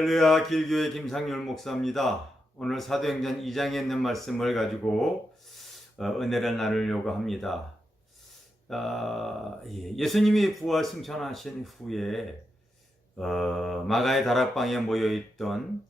할렐루야 길교의 김상열 목사입니다. 오늘 사도행전 2장에 있는 말씀을 가지고 어, 은혜를 나누려고 합니다. 아, 예, 예수님이 부활 승천하신 후에 어, 마가의 다락방에 모여 있던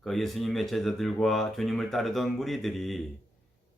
그 예수님의 제자들과 주님을 따르던 무리들이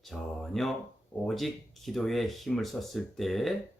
전혀 오직 기도에 힘을 썼을 때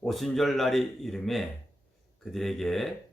오순절 날이 이름에 그들에게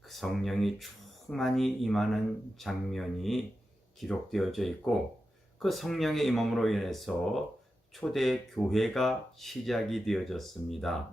그 성령이 충 만히 임하는 장면이 기록되어져 있고 그 성령의 임함으로 인해서 초대 교회가 시작이 되어졌습니다.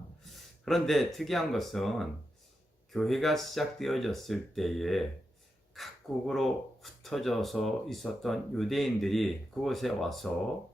그런데 특이한 것은 교회가 시작되어졌을 때에 각국으로 흩어져서 있었던 유대인들이 그곳에 와서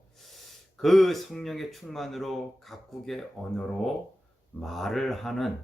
그 성령의 충만으로 각국의 언어로 말을 하는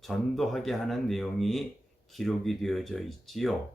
전도하게 하는 내용이 기록이 되어져 있지요.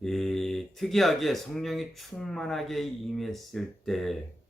이, 특이하게 성령이 충만하게 임했을 때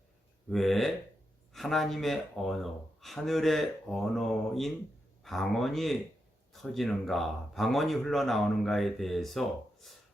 왜 하나님의 언어, 하늘의 언어인 방언이 터지는가, 방언이 흘러나오는가에 대해서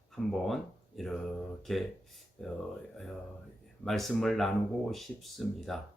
한번 이렇게 어, 어, 말씀을 나누고 싶습니다.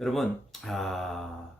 여러분, 아,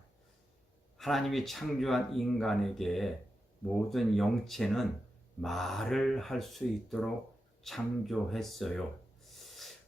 하나님이 창조한 인간에게 모든 영체는 말을 할 수 있도록 창조했어요.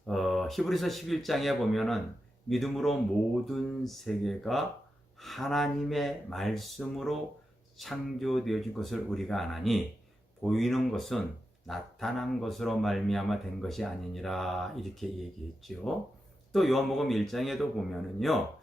어, 히브리서 11장에 보면은 믿음으로 모든 세계가 하나님의 말씀으로 창조되어진 것을 우리가 아나니 보이는 것은 나타난 것으로 말미암아 된 것이 아니니라 이렇게 얘기했죠. 또 요한복음 1장에도 보면은요.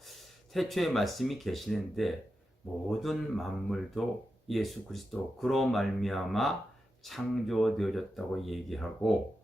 태초에 말씀이 계시는데 모든 만물도 예수 그리스도 그로 말미암아 창조되어졌다고 얘기하고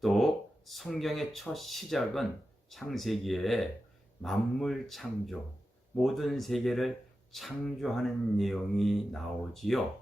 또 성경의 첫 시작은 창세기에 만물 창조 모든 세계를 창조하는 내용이 나오지요.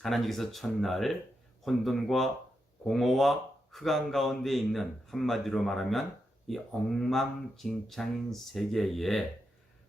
하나님께서 첫날 혼돈과 공허와 흑암 가운데 있는 한마디로 말하면 이 엉망진창인 세계에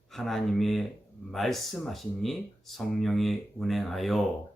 하나님이 말씀하시니 성령이 운행하여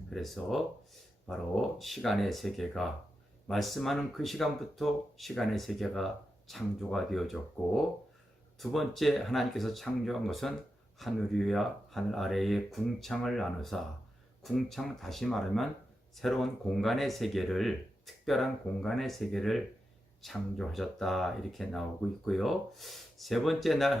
그래서 바로 시간의 세계가 말씀하는 그 시간부터 시간의 세계가 창조가 되어졌고 두 번째 하나님께서 창조한 것은 하늘 위와 하늘 아래의 궁창을 나누사 궁창 다시 말하면 새로운 공간의 세계를 특별한 공간의 세계를 창조하셨다 이렇게 나오고 있고요. 세 번째 날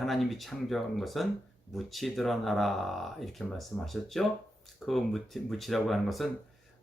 하나님이 창조한 것은 무치 드러나라 이렇게 말씀하셨죠. 그 무치라고 하는 것은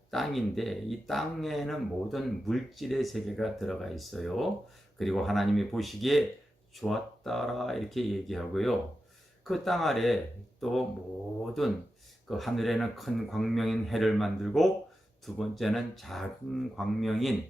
땅인데 이 땅에는 모든 물질의 세계가 들어가 있어요. 그리고 하나님이 보시기에 좋았다라 이렇게 얘기하고요. 그 땅 아래 또 모든 그 하늘에는 큰 광명인 해를 만들고 두 번째는 작은 광명인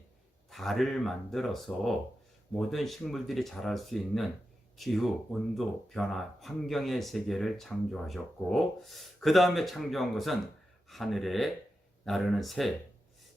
달을 만들어서 모든 식물들이 자랄 수 있는 기후, 온도, 변화, 환경의 세계를 창조하셨고 그 다음에 창조한 것은 하늘에 나르는 새,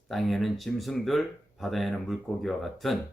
땅에는 짐승들, 바다에는 물고기와 같은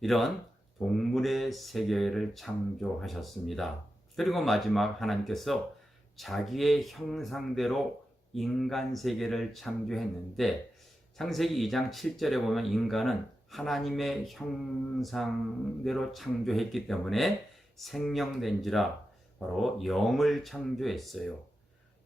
이런 동물의 세계를 창조하셨습니다. 그리고 마지막 하나님께서 자기의 형상대로 인간 세계를 창조했는데 창세기 2장 7절에 보면 인간은 하나님의 형상대로 창조했기 때문에 생명된지라 바로 영을 창조했어요.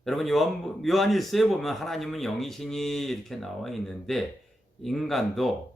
여러분 요한 요한일서에 보면 하나님은 영이시니 이렇게 나와 있는데 인간도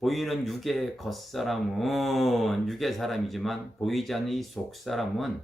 보이는 육의 겉사람은 육의 사람이지만 보이지 않는 이 속사람은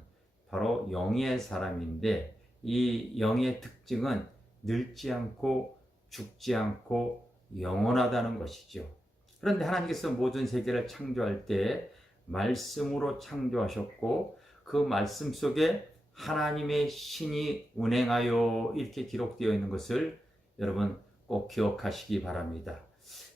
바로 영의 사람인데 이 영의 특징은 늙지 않고 죽지 않고 영원하다는 것이죠. 그런데 하나님께서 모든 세계를 창조할 때 말씀으로 창조하셨고 그 말씀 속에 하나님의 신이 운행하여 이렇게 기록되어 있는 것을 여러분 꼭 기억하시기 바랍니다.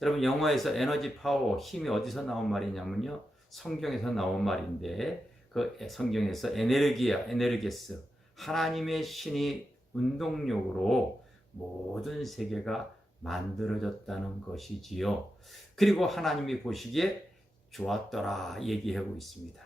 여러분 영어에서 에너지 파워 힘이 어디서 나온 말이냐면요. 성경에서 나온 말인데 그 성경에서 에네르기아 에네르게스 하나님의 신이 운동력으로 모든 세계가 만들어졌다는 것이지요. 그리고 하나님이 보시기에 좋았더라 얘기하고 있습니다.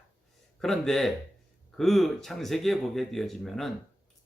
그런데 그 창세기에 보게 되어지면은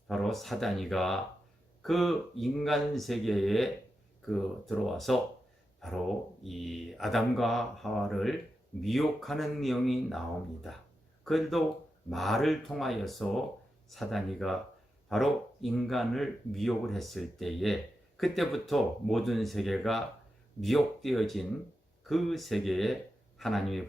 바로 사단이가 그 인간 세계에 그 들어와서 바로 이 아담과 하와를 미혹하는 내용이 나옵니다. 그래도 말을 통하여서 사단이가 바로 인간을 미혹을 했을 때에 그때부터 모든 세계가 미혹되어진 그 세계에 하나님이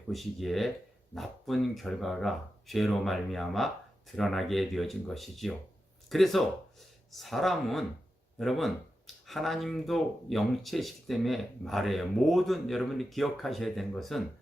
보시기에 나쁜 결과가 죄로 말미암아 드러나게 되어진 것이지요. 그래서 사람은 여러분 하나님도 영체이시기 때문에 말해요. 모든 여러분이 기억하셔야 되는 것은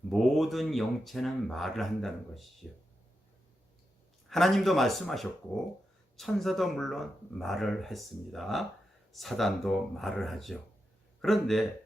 모든 영체는 말을 한다는 것이죠. 하나님도 말씀하셨고 천사도 물론 말을 했습니다. 사단도 말을 하죠. 그런데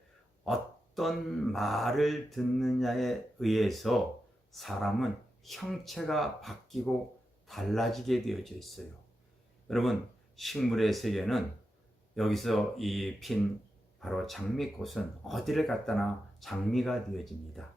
어떤 말을 듣느냐에 의해서 사람은 형체가 바뀌고 달라지게 되어져 있어요. 여러분, 식물의 세계는 여기서 이 핀 바로 장미꽃은 어디를 갖다나 장미가 되어집니다.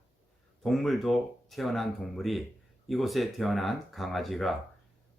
동물도 태어난 동물이 이곳에 태어난 강아지가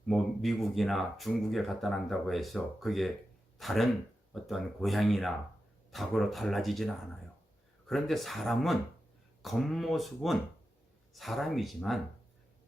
뭐 미국이나 중국에 갖다 난다고 해서 그게 다른 어떤 고향이나 닭으로 달라지지는 않아요. 그런데 사람은 겉모습은 사람이지만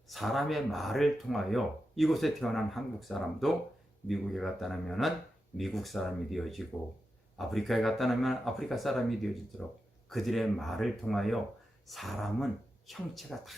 사람의 말을 통하여 이곳에 태어난 한국 사람도 미국에 갖다 놓으면은 미국 사람이 되어지고 아프리카에 갖다 놓으면 아프리카 사람이 되어지도록 그들의 말을 통하여 사람은 형체가 다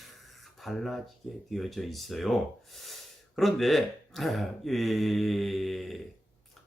달라지게 되어져 있어요. 그런데 이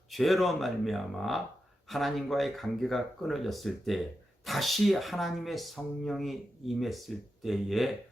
죄로 말미암아 하나님과의 관계가 끊어졌을 때 다시 하나님의 성령이 임했을 때에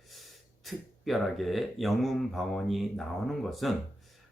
특별하게 영음 방언이 나오는 것은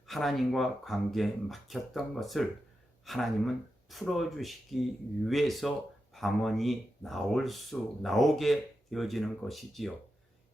하나님과 관계에 막혔던 것을 하나님은 풀어주시기 위해서 방언이 나올 수 나오게 되어지는 것이지요.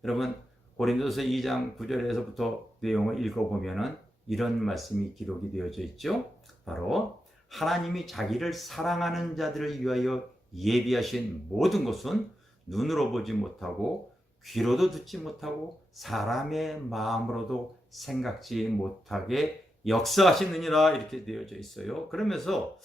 여러분 고린도서 2장 9절에서부터 내용을 읽어보면은 이런 말씀이 기록이 되어져 있죠. 바로 하나님이 자기를 사랑하는 자들을 위하여 예비하신 모든 것은 눈으로 보지 못하고 귀로도 듣지 못하고 사람의 마음으로도 생각지 못하게 역사하시느니라 이렇게 되어져 있어요. 그러면서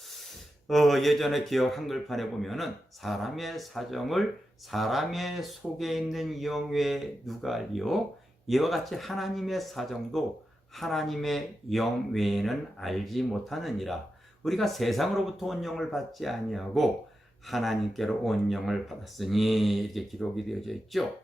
어, 예전에 기억 한글판에 보면은 사람의 사정을 사람의 속에 있는 영외 누가 알리요? 이와 같이 하나님의 사정도 하나님의 영 외에는 알지 못하느니라. 우리가 세상으로부터 온 영을 받지 아니하고 하나님께로 온 영을 받았으니 이렇게 기록이 되어져 있죠.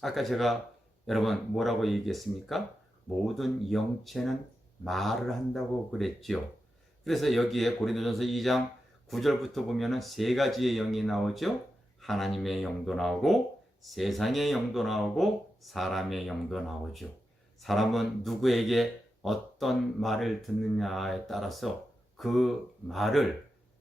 아까 제가 여러분 뭐라고 얘기했습니까? 모든 영체는 말을 한다고 그랬죠. 그래서 여기에 고린도전서 2장 9절부터 보면은 세 가지의 영이 나오죠. 하나님의 영도 나오고 세상의 영도 나오고 사람의 영도 나오죠. 사람은 누구에게 어떤 말을 듣느냐에 따라서 그 말을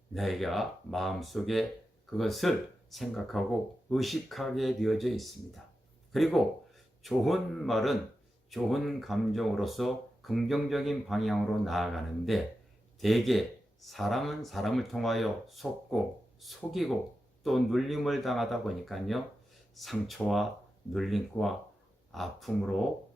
내가 마음속에 그것을 생각하고 의식하게 되어져 있습니다. 그리고 좋은 말은 좋은 감정으로서 긍정적인 방향으로 나아가는데 대개 사람은 사람을 통하여 속고 속이고 또 눌림을 당하다 보니까요 상처와 눌림과 아픔으로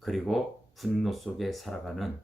그리고 분노 속에 살아가는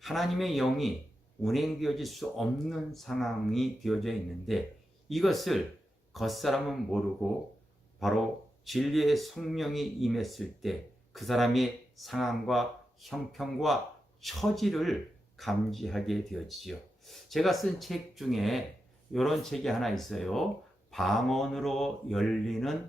하나님의 영이 운행되어질 수 없는 상황이 되어져 있는데 이것을 겉사람은 모르고 바로 진리의 성령이 임했을 때 그 사람이 상황과 형편과 처지를 감지하게 되어지죠. 제가 쓴 책 중에 이런 책이 하나 있어요. 방언으로 열리는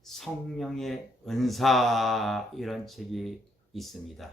성령의 은사 이런 책이 있습니다.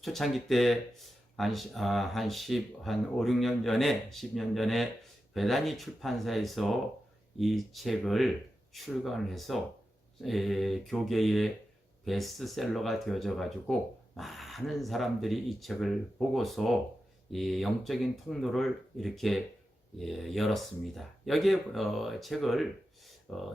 초창기 때 한, 아, 한 10, 한 5, 6년 전에, 10년 전에 배단이 출판사에서 이 책을 출간을 해서 에, 교계의 베스트셀러가 되어져 가지고 많은 사람들이 이 책을 보고서 이 영적인 통로를 이렇게 예, 열었습니다. 여기에 어, 책을 어,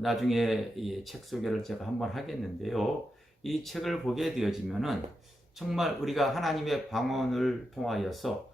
나중에 이 책 소개를 제가 한번 하겠는데요. 이 책을 보게 되어지면은 정말 우리가 하나님의 방언을 통하여서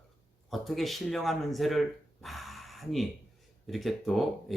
어떻게 신령한 은혜를 많이 이렇게 또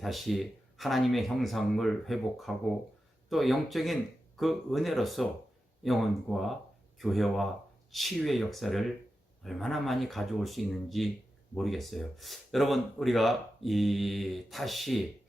다시 하나님의 형상을 회복하고 또 영적인 그 은혜로서 영혼과 교회와 치유의 역사를 얼마나 많이 가져올 수 있는지 모르겠어요. 여러분 우리가 이 다시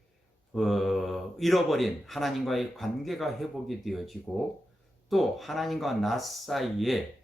어, 잃어버린 하나님과의 관계가 회복이 되어지고 또 하나님과 나 사이에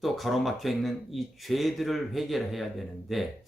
또 가로막혀 있는 이 죄들을 해결해야 되는데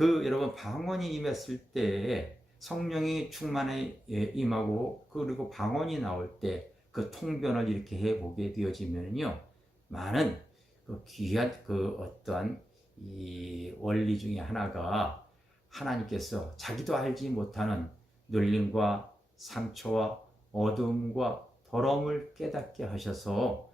그 여러분 방언이 임했을 때 성령이 충만에 예, 임하고 그리고 방언이 나올 때 그 통변을 이렇게 해보게 되어지면요 많은 그 귀한 그 어떠한 이 원리 중에 하나가 하나님께서 자기도 알지 못하는 눌림과 상처와 어둠과 더러움을 깨닫게 하셔서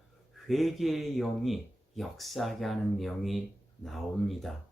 회개의 영이 역사하게 하는 영이 나옵니다.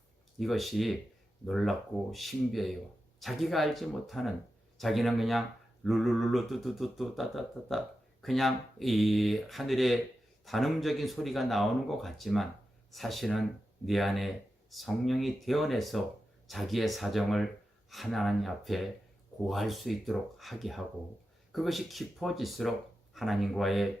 이것이 놀랍고 신비해요. 자기가 알지 못하는 자기는 그냥 룰루룰루 뚜뚜뚜뚜 따따따따 그냥 이 하늘의 단음적인 소리가 나오는 것 같지만 사실은 내 안에 성령이 되어내서 자기의 사정을 하나님 앞에 고할 수 있도록 하게 하고 그것이 깊어질수록 하나님과의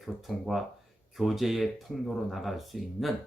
교통과 교제의 통로로 나갈 수 있는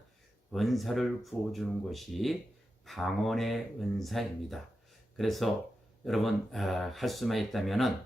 은사를 부어주는 것이 방언의 은사입니다. 그래서 여러분 아, 할 수만 있다면은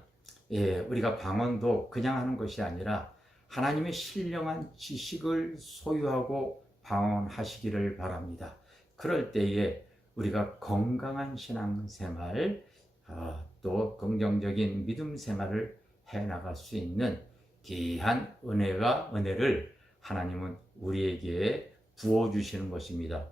예, 우리가 방언도 그냥 하는 것이 아니라 하나님의 신령한 지식을 소유하고 방언하시기를 바랍니다. 그럴 때에 우리가 건강한 신앙생활 아, 또 긍정적인 믿음 생활을 해 나갈 수 있는 귀한 은혜가 은혜를 하나님은 우리에게 부어 주시는 것입니다.